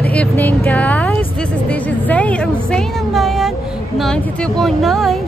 Good evening guys! This is this is Zay, ang Zay ng Bayan 92.9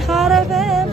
Hot FM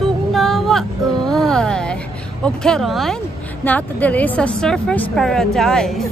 Tugnawa Uy! O karon, nato diri sa Surfers Paradise.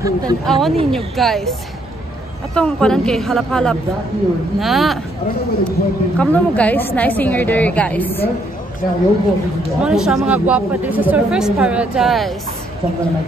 Tanawan ninyo guys. Atong kanan kay halap-halap na. Kamno mo guys, na singer diri guys. Muna siya mga gwapa diri sa Surfers Paradise.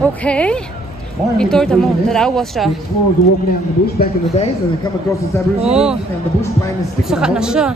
Okay? Ito, tamo, tarawa siya. Explorers were walking out in the bush back in the days and they come across this Oh. Aboriginal and the bush plane is sticking Saka a na siya.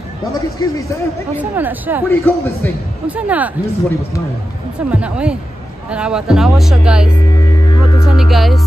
Unsa man na siya? What do you call this thing? Unsa na? And this is what he was playing. Unsa man na, oy. Tanawa, tanawa siya, guys. Ano unsa ni guys?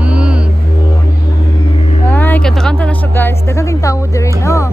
Hmm. Ay, kanta-kanta na siya, guys. Daghang ting tawo diri, no?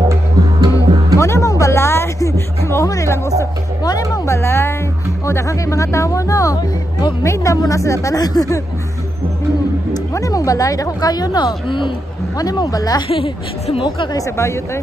Hmm. Mo ni mong balay. Mo mo nilang uso. Mo ni mong balay. Oh, daghang kay mga tawo, no? Oh, made na mo na sila tanan. Mo ni mong balay, dako kayo, no? Hmm. Mo ni mong balay. Sumuka kay sa bayot, ay.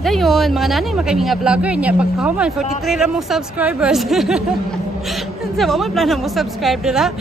Dayon, mga nanay, mga kami nga vlogger niya, pagkahuman, 43 na mong subscribers. Sa mo, may plano mo subscribe nila.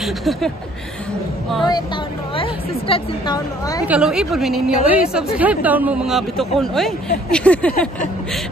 Oh, yung taon mo. Subscribe sa taon mo, eh. Ikaluwi po mininyo, oy, subscribe taon mo mga bitukon, oy.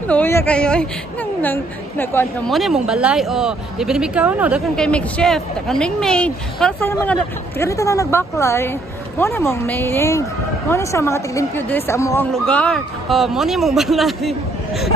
Nuya kayo, oy. Nang, nagkuhan ka mo na mong balay, o. Di binibig ka, no, dakan kay make chef, dakan make maid. Para sa mga, ganito na nagbaklay. Mo na mong maid. Mo na siya mga tiglimpyo dito sa amuang lugar. O, mo na mong balay.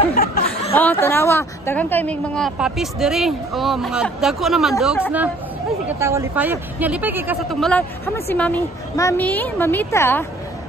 oh, tanawa. Dagan kay may mga puppies diri. Oh, mga dagko naman dogs na. Ay, si katawa lipay. Nya lipay kay ka sa tumalay. Kama si Mami. Mami, Mamita.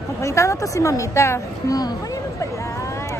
Magpangita na to si Mamita. Hmm.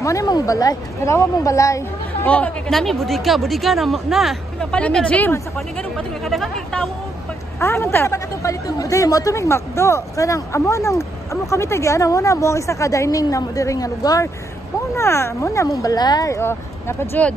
Mo ni mong balay. Kalawa mong balay. Oh, nami budiga, budiga na mo na. Nami gym. Sa kanya, ganun pa ito. Kadang kay pag... Ah, manta. Palito mo. Tumig makdo. Kanang amo nang amo kami tagiana mo na mo ang isa ka dining na mo diri nga lugar. Mo na, mo na mong balay. Oh, napajud.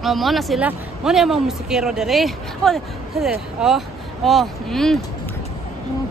Oh, mo na sila. Mo na mong musikero diri. Oh, oh, oh, mm. Mm.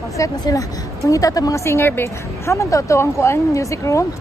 Oh, set na sila. Mangita ta mga singer be. Haman to to ang kuan music room.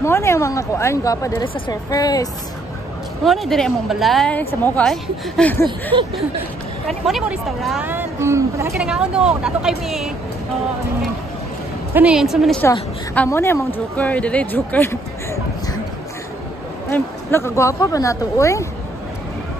Mo na yung mga kuan gwapa diri sa surfers. Mo na diri among balay sa mo kay. Kani mo ni mo restaurant. Mm. Wala ka nga ano, nato kay mi. Oh, Kani yun, sa man siya. Ah, mo na mga joker. Dili, joker. Ay, nakagwapa ba na to, uy?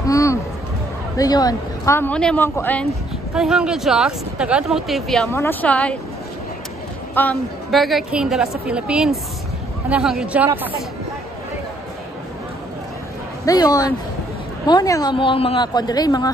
Hmm. So, yun. Ah, mo na yung mga kuan. Kani Hungry Jocks, taga mga TV, ah, mo na siya. Um, Burger King dala sa Philippines. Ano Hungry Jocks? Dayon. Mo na nga mo ang mga kondre, mga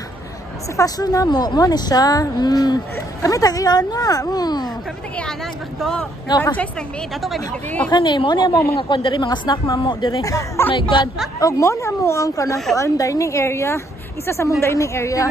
sa fashion na mo, mo na siya. Mm. Kami taga na. Mm. Kami tagay ana, gusto. No, Franchise ng maid, ato kay mi diri. Okay ni, mo na mo ang mga kon diri, mga snack na mo diri. My God. Og mo na mo ang kanang kuan dining area. Isa sa mong dining area.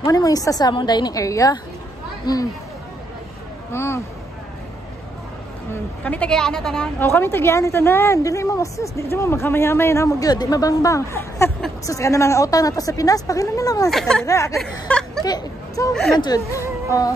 Mo na mo isa sa mong dining area. Mm. Mm. Mm. Kami tagay ana tanan. Oh, kami tagyan ito tanan. Dili mo masus, di mo maghamay-hamay na mo gyud, di mabangbang. Sus ka na mga utang na to sa Pinas, pakila na lang sa kanila. Kay, so man jud. Oh.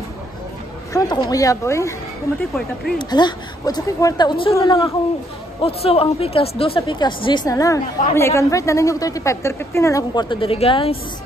Kamo to kung uyab oy. Kumatay po, April. Hala, wala kay kwarta. Utso na lang akong utso ang pikas. Do sa pikas, Jis na lang. Kaya convert na yung 35. 350 na lang akong kwarta dali, guys.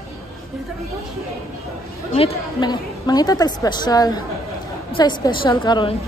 Mangit, mang, mangita tag special. Sa special karon.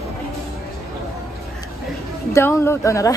Download, ano ra?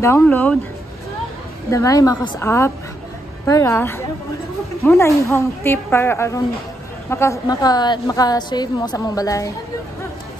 Download. Damay makas app para muna yung tip para aron maka maka maka save mo sa mong balay.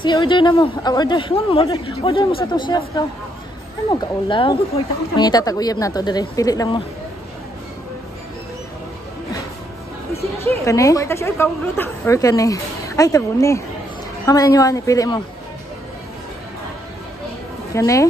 Sige, order na mo. Ah, order. Nga mo, order. Order mo sa tong chef ka. Ano mo kaulaw? Mangita tag-uyab na to dire. Pili lang mo. Kani? Or kani? Ay, tabuni. Haman niyo ani pili mo. Kani?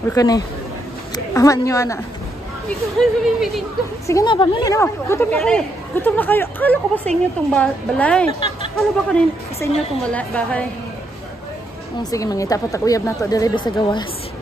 Or kani? Haman niyo ana. Sige na, pamili na. Gutom na kayo. Gutom na kayo. Akala ko ba sa inyo itong ba balay? Akala ba kanin sa inyo itong bahay? Um, sige, mangita pa takuyab na to. Dire sa gawas.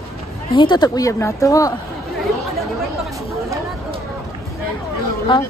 Mangita takuyab na to. Ah,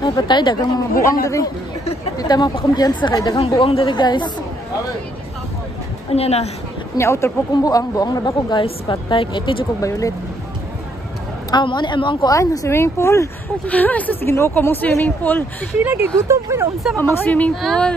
ay patay, dagang mga buang diri. Kita mga pakumpiyansa kay dagang buang diri guys. Anya na. Nya outer po kong buang, buang na ba ko guys? Patay, ito jud kog violet. Ah, mo ni amo ang kuan, swimming pool. Sa ginoo ko mong swimming pool. Sige lagi, gutom mo na. Unsa Among swimming pool.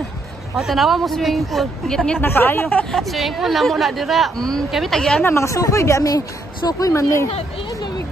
O, tanawa mo swimming pool. Ngit-ngit na kaayo. Swimming pool na muna dira. Mm, kami tagian na, mga sukoy. Di ami. Sukoy man ni.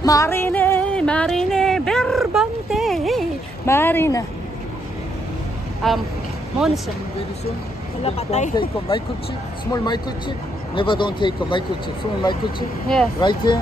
Marine, Marine, Berbante, Marina. Um, mo na siya. Very soon. Wala patay. A microchip, small microchip. Never don't take a microchip, small microchip. Yes. Right here,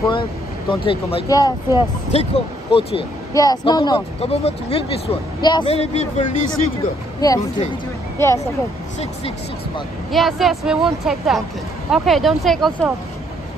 forehead. Don't take a microchip. Yes, yes. Take a OT. Yes, no, no. Government, government will be soon. Yes. Many people leasing the. Yes. Don't take. Yes, okay. Six, six, six months. Yes, yes, we won't take that. Okay. Okay, don't take also.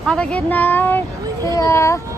Have a good night. See ya.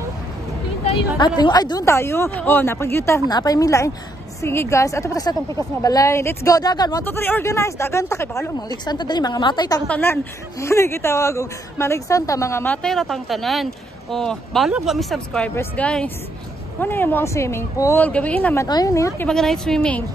At yung, ay, doon tayo. Oh, napagyuta. Napay milain. Sige guys, ato pa ta sa itong pikas nga balay. Let's go, dagan. One, two, three, organize. Dagan ta kay bakalo. Maligsan ta dali, mga matay tang tanan. Muna gitawag. og, Maligsan ta, mga matay ra tang tanan. Oh, balo ba mi subscribers guys. Yan mo ang swimming pool? Gabiin naman. Oh, yun, yun. Kaya mag-night swimming.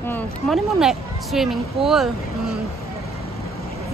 Hmm, mo mo na swimming pool. Hmm.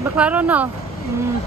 Baklaro na. Mm.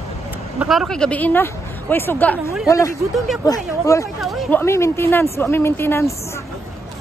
Baklaro kay gabiin na. Way suga. Wala. Ayaw Wala. ko ikaw eh. Wa may maintenance, wa may maintenance.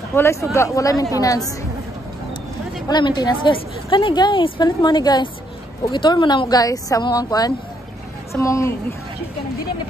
Wala suga, wala maintenance. Wala maintenance, guys. Kani guys, palit mo ni guys. Ug itour mo na mo guys sa mo ang kuan. Sa mong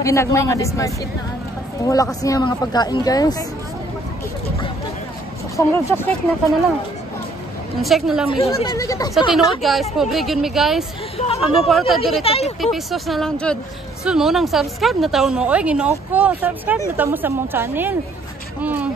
ginagmay nga business. Wala kasi nga mga pagkain, guys. Samro sa shake na ka na lang. Shake na lang may Sa tinuod guys, pobre yun mi guys. Ang kwarta dire 50 pesos na lang jud. So mo nang subscribe na taon mo. Oy, ginoo ko. Subscribe na tamo sa mong channel. Mm.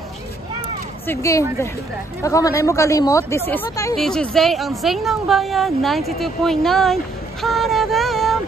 Sige. Ako man ay mo kalimot. This is DJ Zay, ang Zay ng Bayan, 92.9. Hanabam.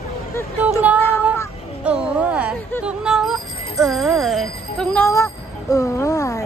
Tugnawa. Oy. Tugnawa. Oy. Tugnawa. Oy.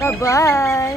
Bye-bye.